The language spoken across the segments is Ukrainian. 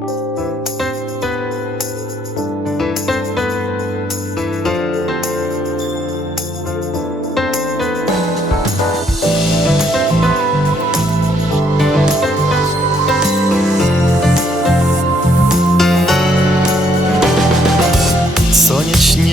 Сонячні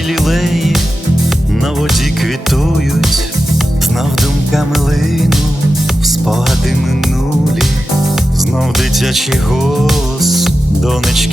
лілеї на воді квітують, знов думками лину в спогади минулі, знов дитячий голос,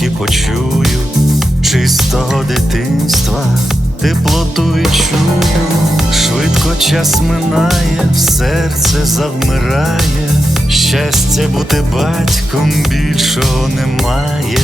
донечки почую, чистого дитинства, теплоту відчую, швидко час минає, серце завмирає, щастя бути батьком більшого немає.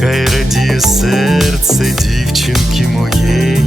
Хай радіє серце дівчинки моєї,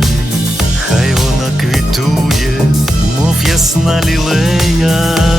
хай вона квітує, мов ясна лілея.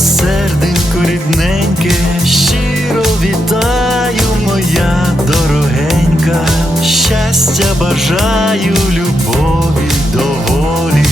Серденько рідненьке, щиро вітаю, моя дорогенька, щастя бажаю, любові доволі,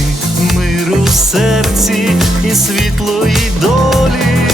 миру в серці і світлої долі.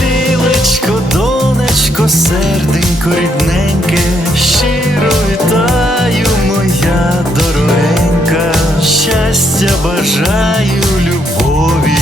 Лілечко, донечко, серденько рідненьке, щиро вітаю, моя дорогенька, щастя бажаю, любові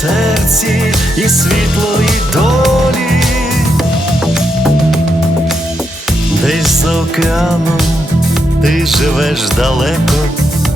серці і світлої долі. Десь за океаном ти живеш далеко,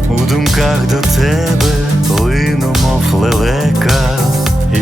у думках до тебе лину, мов лелека,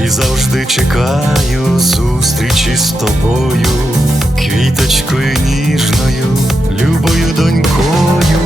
і завжди чекаю зустрічі з тобою, квіточкою ніжною, любою донькою,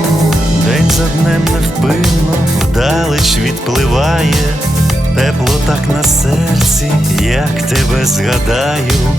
день за днем невпинно вдалеч відпливає, тепло так на серці, як тебе згадаю,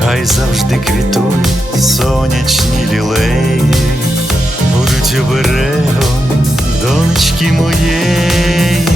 хай завжди квітують сонячні лілеї. Будуть оберегом донечки моєї.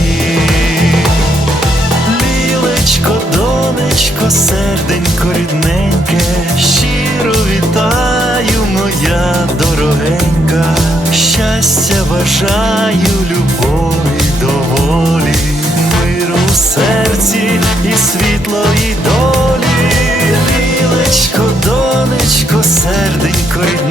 Лілечко, донечко, серденько рідненьке, щиро вітаю, моя дорогенька, щастя бажаю, любові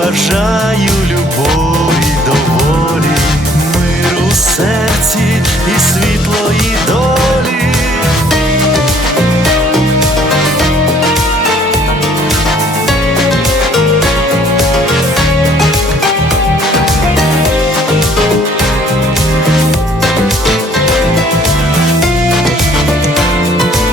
щастя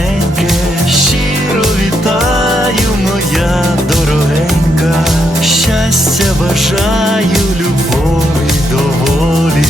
гарненьке, щиро вітаю, моя дорогенька, щастя бажаю, любові доволі,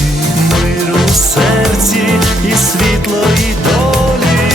миру в серці і світлої долі,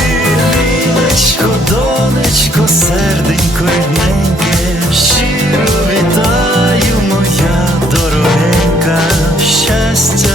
Лілечко, донечко, серденько рідненьке, щиро вітаю, моя дорогенька, щастя.